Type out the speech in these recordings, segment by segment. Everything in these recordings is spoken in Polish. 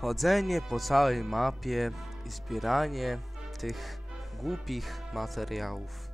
Chodzenie po całej mapie i zbieranie tych głupich materiałów.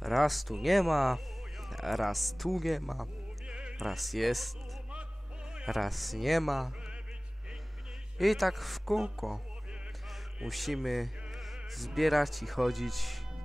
Raz tu nie ma, raz tu nie ma, raz jest, raz nie ma. I tak w kółko. Musimy zbierać i chodzić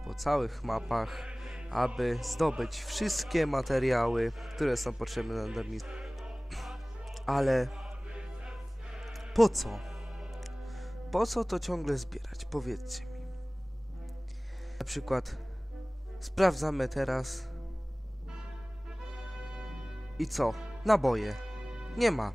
po całych mapach, aby zdobyć wszystkie materiały, które są potrzebne do misji. Ale po co? Po co to ciągle zbierać? Powiedzcie mi. Na przykład sprawdzamy teraz i co? Naboje. Nie ma.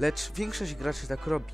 Lecz większość graczy tak robi.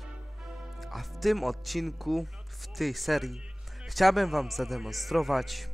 A w tym odcinku, w tej serii, chciałbym Wam zademonstrować,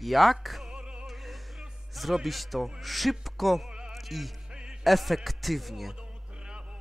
jak zrobić to szybko i efektywnie,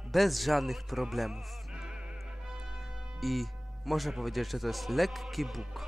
bez żadnych problemów. I można powiedzieć, że to jest lekki bóg.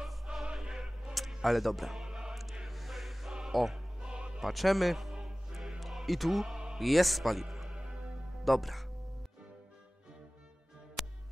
Ale dobra. O, patrzymy. I tu jest paliwo. Dobra.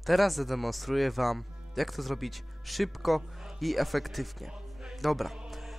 Teraz zademonstruję Wam, jak to zrobić szybko i efektywnie. Dobra,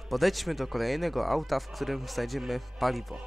podejdźmy do kolejnego auta, w którym znajdziemy paliwo.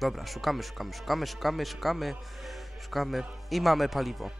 Dobra, szukamy, szukamy, szukamy, szukamy, szukamy, szukamy i mamy paliwo.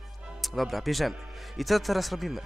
Dobra, bierzemy. I co teraz robimy?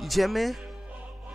Idziemy,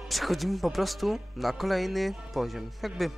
przechodzimy po prostu na kolejny poziom. Jakby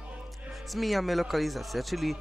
zmieniamy lokalizację, czyli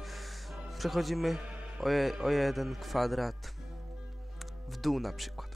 przechodzimy o, je, o jeden kwadrat w dół na przykład.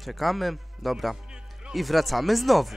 Czekamy. Dobra. I wracamy znowu.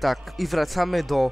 Tak, i wracamy do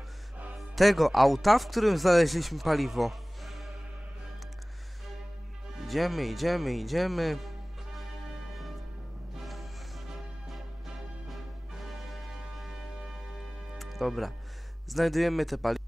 tego auta, w którym znaleźliśmy paliwo. Idziemy, idziemy, idziemy. Dobra. Znajdujemy te paliwo.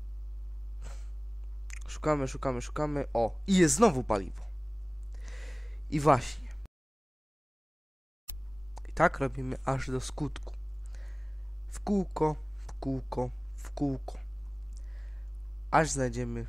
Szukamy, szukamy, szukamy. O, i jest znowu paliwo. I właśnie. I tak robimy aż do skutku. W kółko, w kółko, w kółko. Aż znajdziemy,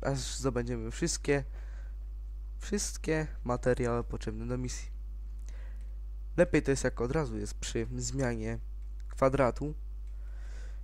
aż zdobędziemy wszystkie wszystkie materiały potrzebne do misji. Lepiej to jest jak od razu jest przy zmianie kwadratu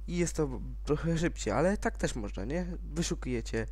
i jest to trochę szybciej, ale tak też można, nie? Wyszukujecie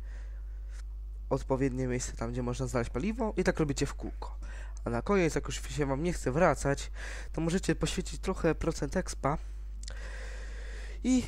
odpowiednie miejsce tam, gdzie można znaleźć paliwo i tak robicie w kółko. A na koniec, jak już się wam nie chce wracać, to możecie poświęcić trochę procent expa i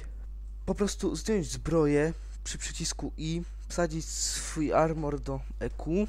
po prostu zdjąć zbroję przy przycisku I, wsadzić swój armor do EQ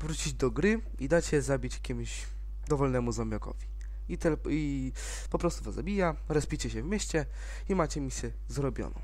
wrócić do gry i dać się zabić jakiemuś dowolnemu zombiakowi. I, I po prostu was zabija, respicie się w mieście i macie misję zrobioną.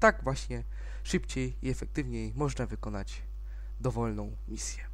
Tak właśnie szybciej i efektywniej można wykonać dowolną misję.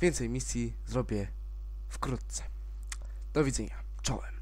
Więcej misji zrobię wkrótce. Do widzenia. Czołem.